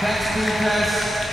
Thanks, Budapest.